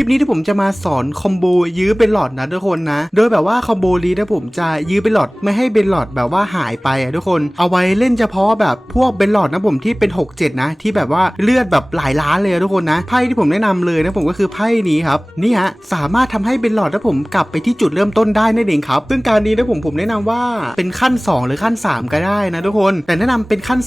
ลิปนี้ที่ผมจะมาสอนคอมโบยื้อเป็นหลอดนะทุกคนนะ โดยแบบว่าคอมโบนี้นะผมจะยื้อเป็นหลอดไม่ให้เป็นหลอดแบบว่าหายไปอะทุกคน เอาไว้เล่นเฉพาะแบบพวกเป็นหลอดนะผมที่เป็น 6 7 นะ ที่แบบว่าเลือดแบบหลายล้านเลยทุกคนนะไพ่ที่ผมแนะนำเลยนะผมก็คือไพ่นี้ครับนี่ฮะสามารถทำให้เป็นหลอดนะผมกลับไปที่จุดเริ่มต้นได้นั่นเองครับซึ่งการนี้นะผมผมแนะนำว่าเป็นขั้น 2 หรือขั้น 3 ก็ได้นะทุกคน แต่แนะนำเป็นขั้น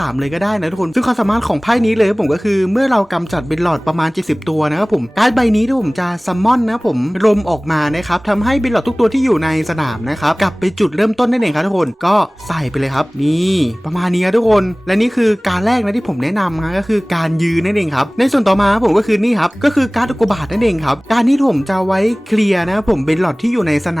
3 เลยก็ได้นะทุกคน ซึ่งความสามารถของไพ่นี้เลยผมก็คือเมื่อเรากำจัดเป็นหลอดประมาณ 70 ตัวนะครับผมการ์ดใบนี้ที่ผมจะซัมมอนนะผมลมออกมานะครับทำให้เป็นหลอดทุกตัวที่อยู่ในสนามนะครับกลับไปจุดเริ่มต้นนั่นเองครับทุกคนก็ใส่ไปเลยครับ นี่ประมาณนี้ครับทุกคน และนี่คือการแรกนะที่ผมแนะนำนะก็คือการยืนนั่นเองครับในส่วนต่อมาผมก็คือนี่ครับก็คือการอุกบาตนั่นเองครับการนี้ผมจะไว้เคลียร์นะผมเป็นหลอดที่อยู่ในสน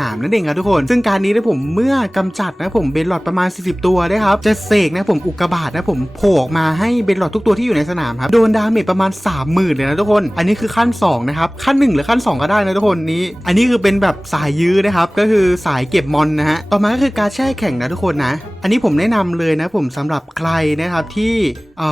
ามนั่นเองครับทุกคน ซึ่งการนี้นะผมเมื่อกำจัดนะผมเป็นหลอดประมาณ 40 ตัวนะครับจะเสกนะผมอุกกาบาตนะผมโผล่ออกมาให้เป็นหลอดทุกตัวที่อยู่ในสนามครับโดนดาเมจประมาณ 30,000 เลยนะทุกคน อันนี้คือขั้น2นะครับขั้นหนึ่งหรือขั้น 2 ก็ได้นะทุกคนนี้ อันนี้คือเป็นแบบสายยื้อนะครับ ก็คือสายเก็บมอนนะฮะ ต่อมาก็คือการแช่แข็งนะทุกคนนะอันนี้ผมแนะนำเลยนะผมสำหรับใครนะครับที่อ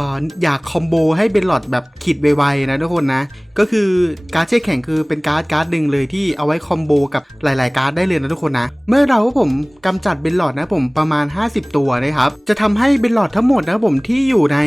อยากคอมโบให้เป็นหลอดแบบขีดไวๆนะทุกคนนะ ก็คือการดแช่แข็งคือเป็นการ์ดการ์ดหนึ่งเลยที่เอาไว้คอมโบกับหลายๆการ์ดได้เลยนะทุกคนนะ เมื่อเราผมกำจัดเบนหลอดนะผมประมาณ 50 ตัวนะครับ จะทำให้เบนหลอดทั้งหมดนะผมที่อยู่ใน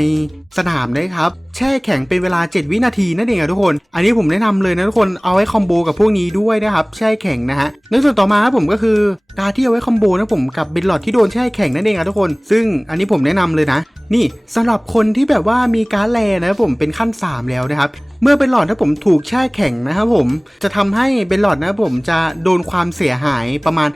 สนามนะครับแช่แข็งเป็นเวลา 7 วินาทีนั่นเองอะทุกคน อันนี้ผมแนะนำเลยนะทุกคนเอาไว้คอมโบกับพวกนี้ด้วยนะครับแช่แข็งนะฮะในส่วนต่อมาครับผมก็คือการที่เอาไว้คอมโบนะผมกับเบนหลอดที่โดนแช่แข็งนั่นเองอะทุกคน ซึ่งอันนี้ผมแนะนำเลยนะ นี่สำหรับคนที่แบบว่ามีการแลนะครับผมเป็นขั้น 3 แล้วนะครับ เมื่อเป็นหลอดถ้าผมถูกแช่แข็งนะครับผมจะทำให้เป็นหลอดนะครับผมจะโดนความเสียหายประมาณ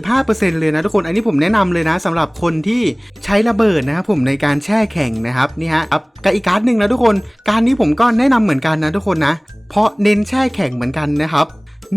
55%เลยนะทุกคนอันนี้ผมแนะนำเลยนะสำหรับคนที่ใช้ระเบิดนะครับผมในการแช่แข็งนะครับนี่ฮะครับกับอีกการ์ดหนึ่งนะทุกคน การนี้ผมก็แนะนำเหมือนกันนะทุกคนนะ เพราะเน้นแช่แข็งเหมือนกันนะครับ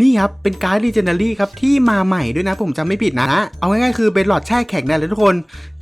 นี่ครับ เป็นการ์ด Legendary ครับ ที่มาใหม่ด้วยนะผมจำไม่ผิดนะ เอาง่ายๆคือเป็นหลอดแช่แข็งนี่ยแหละทุกคน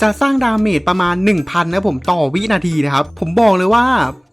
จะสร้างดาเมจประมาณ 1,000 นะผมต่อวินาทีนะครับ ผมบอกเลยว่า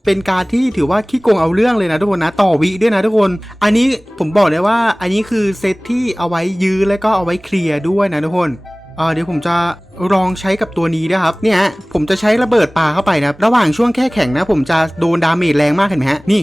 เป็นการที่ถือว่าขี้โกงเอาเรื่องเลยนะทุกคนนะต่อวิด้วยนะทุกคน อันนี้ผมบอกเลยว่าอันนี้คือเซตที่เอาไว้ยื้อแล้วก็เอาไว้เคลียร์ด้วยนะทุกคนเดี๋ยวผมจะลองใช้กับตัวนี้นะครับเนี่ยผมจะใช้ระเบิดปาเข้าไปนะครับระหว่างช่วงแค่แข็งนะ ผมจะโดนดาเมจแรงมากเห็นไหมฮะนี่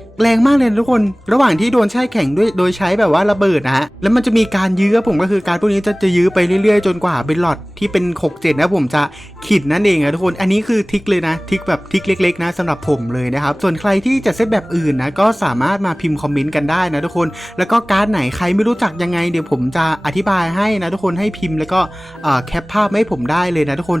แรงมากเลยทุกคน ระหว่างที่โดนแช่แข็งด้วยโดยใช้แบบว่าระเบิดนะฮะ แล้วมันจะมีการยื้อผมก็คือการพวกนี้จะจะยื้อไปเรื่อยๆ จนกว่าเป็นหลอดที่เป็น6 7นะผมจะขีดนั่นเองนะทุกคน อันนี้คือทิกเลยนะ ทิกแบบทิกเล็กๆนะสำหรับผมเลยนะครับ ส่วนใครที่จะเซตแบบอื่นนะก็สามารถมาพิมพ์คอมเมนต์กันได้นะทุกคน แล้วก็การ์ดไหนใครไม่รู้จักยังไงเดี๋ยวผมจะอธิบายให้นะทุกคนให้พิมพ์แล้วก็เอ่อแคปภาพให้ผมได้เลยนะทุกคน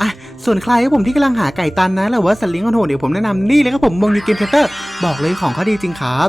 อะส่วนใครครับผมที่กำลังหาไก่ตันนะหรือว่าสัตว์เลี้ยงคอนโทรเดี๋ยวผมแนะนำนี่เลยครับผมมงยูเกมเทเตอร์บอกเลยของเขาดีจริงครับ